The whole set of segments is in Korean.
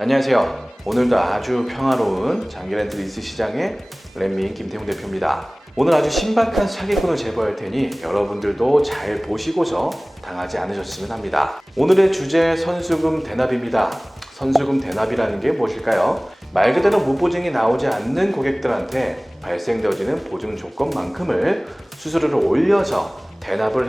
안녕하세요. 오늘도 아주 평화로운 장기렌트 리스 시장의 랜민 김태훈 대표입니다. 오늘 아주 신박한 사기꾼을 제보할 테니 여러분들도 잘 보시고서 당하지 않으셨으면 합니다. 오늘의 주제 선수금 대납입니다. 선수금 대납이라는 게 무엇일까요? 말 그대로 무보증이 나오지 않는 고객들한테 발생되어지는 보증 조건만큼을 수수료를 올려서 대납을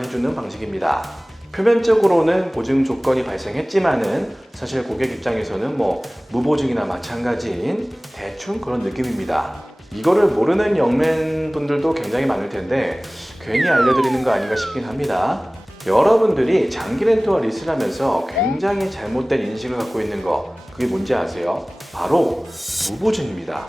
해주는 방식입니다. 표면적으로는 보증 조건이 발생했지만은 사실 고객 입장에서는 뭐 무보증이나 마찬가지인 대충 그런 느낌입니다. 이거를 모르는 영맨 분들도 굉장히 많을 텐데 괜히 알려드리는 거 아닌가 싶긴 합니다. 여러분들이 장기 렌트와 리스를 하면서 굉장히 잘못된 인식을 갖고 있는 거 그게 뭔지 아세요? 바로 무보증입니다.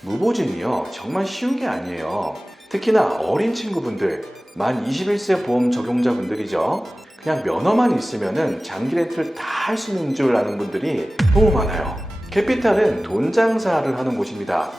무보증이요 정말 쉬운 게 아니에요. 특히나 어린 친구분들 만 21세 보험 적용자분들이죠. 그냥 면허만 있으면은 장기 렌트를 다 할 수 있는 줄 아는 분들이 너무 많아요. 캐피탈은 돈 장사를 하는 곳입니다.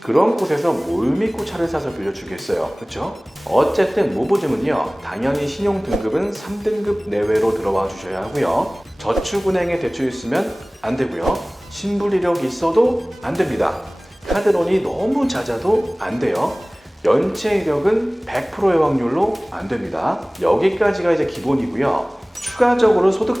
그런 곳에서 뭘 믿고 차를 사서 빌려주겠어요. 그렇죠? 어쨌든 무보증은요. 당연히 신용 등급은 3등급 내외로 들어와 주셔야 하고요. 저축은행에 대출 있으면 안 되고요. 신불 이력 있어도 안 됩니다. 카드론이 너무 잦아도 안 돼요. 연체 이력은 100%의 확률로 안 됩니다. 여기까지가 이제 기본이고요. 추가적으로 소득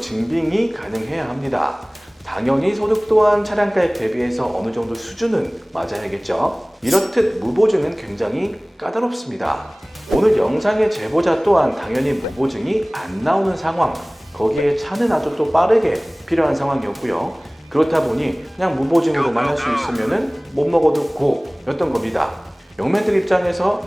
증빙이 가능해야 합니다. 당연히 소득 또한 차량가액 대비해서 어느 정도 수준은 맞아야겠죠. 이렇듯 무보증은 굉장히 까다롭습니다. 오늘 영상의 제보자 또한 당연히 무보증이 안 나오는 상황, 거기에 차는 아주 또 빠르게 필요한 상황이었고요. 그렇다 보니 그냥 무보증으로만 할 수 있으면은 못 먹어도 고였던 겁니다. 영매들 입장에서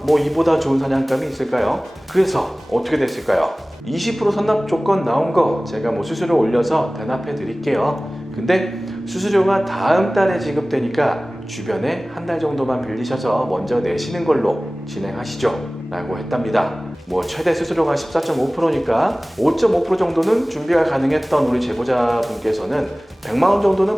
뭐 이보다 좋은 사냥감이 있을까요? 그래서 어떻게 됐을까요? 20% 선납 조건 나온 거 제가 뭐 수수료 올려서 대납해 드릴게요. 근데 수수료가 다음 달에 지급되니까 주변에 한 달 정도만 빌리셔서 먼저 내시는 걸로 진행하시죠. 라고 했답니다. 뭐 최대 수수료가 14.5%니까 5.5% 정도는 준비가 가능했던 우리 제보자분께서는 100만 원 정도는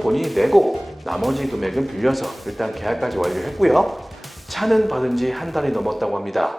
본인이 내고 나머지 금액은 빌려서 일단 계약까지 완료했고요. 차는 받은 지 한 달이 넘었다고 합니다.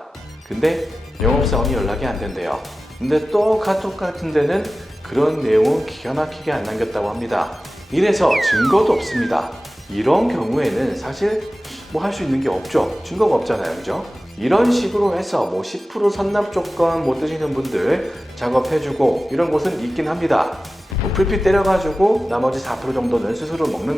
근데 영업사원이 연락이 안 된대요. 근데 또 카톡 같은 데는 그런 내용은 기가 막히게 안 남겼다고 합니다. 이래서 증거도 없습니다. 이런 경우에는 사실 뭐 할 수 있는 게 없죠. 증거가 없잖아요. 그죠? 이런 식으로 해서 뭐 10% 선납 조건 못 드시는 분들 작업해주고 이런 곳은 있긴 합니다. 뭐 풀피 때려가지고 나머지 4% 정도는 스스로 먹는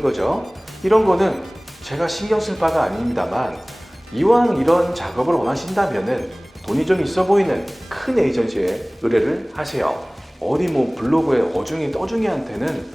거죠. 이런 거는 제가 신경 쓸 바가 아닙니다만 이왕 이런 작업을 원하신다면은 돈이 좀 있어 보이는 큰 에이전시에 의뢰를 하세요. 어디 뭐 블로그에 어중이 떠중이한테는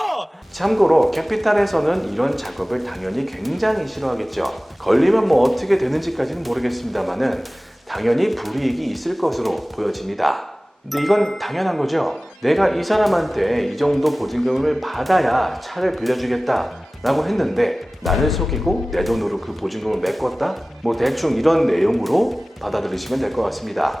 참고로 캐피탈에서는 이런 작업을 당연히 굉장히 싫어하겠죠. 걸리면 뭐 어떻게 되는지까지는 모르겠습니다만은 당연히 불이익이 있을 것으로 보여집니다. 근데 이건 당연한 거죠. 내가 이 사람한테 이 정도 보증금을 받아야 차를 빌려주겠다. 라고 했는데 나를 속이고 내 돈으로 그 보증금을 메꿨다? 뭐 대충 이런 내용으로 받아들이시면 될 것 같습니다.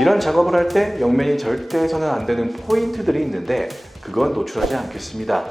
이런 작업을 할 때 영면이 절대 해서는 안 되는 포인트들이 있는데 그건 노출하지 않겠습니다.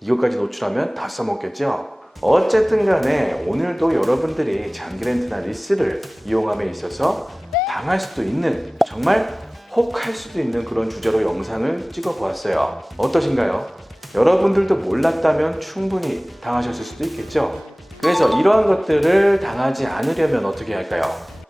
이것까지 노출하면 다 써먹겠죠? 어쨌든 간에 오늘도 여러분들이 장기 렌트나 리스를 이용함에 있어서 당할 수도 있는 정말 혹 할 수도 있는 그런 주제로 영상을 찍어 보았어요. 어떠신가요? 여러분들도 몰랐다면 충분히 당하셨을 수도 있겠죠? 그래서 이러한 것들을 당하지 않으려면 어떻게 할까요?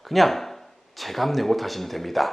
그냥 제값 내고 타시면 됩니다.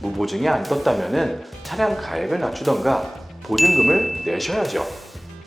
무보증이 안 떴다면은 차량 가액을 낮추던가 보증금을 내셔야죠.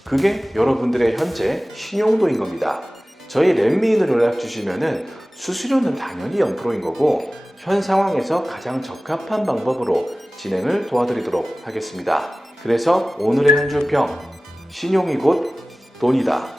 그게 여러분들의 현재 신용도인 겁니다. 저희 랜미인으로 연락 주시면은 수수료는 당연히 0%인 거고 현 상황에서 가장 적합한 방법으로 진행을 도와드리도록 하겠습니다. 그래서 오늘의 한 줄평 신용이 곧 돈이다.